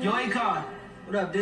Yo, Akon, What up, D?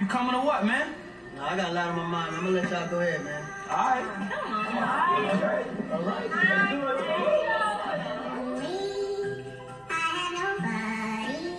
you coming or what, man? No, I got a lot on my mind. I'm gonna let y'all go ahead, man. All right. Alright. I have no body.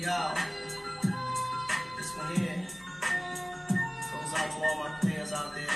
Yo, this one here goes out to all my players out there.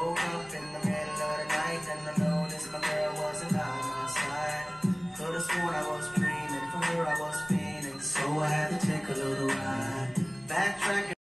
woke up in the middle of the night and I noticed my girl wasn't by my side. Could've sworn I was dreaming, for her I was feeling, so I had to take a little ride. Backtrack.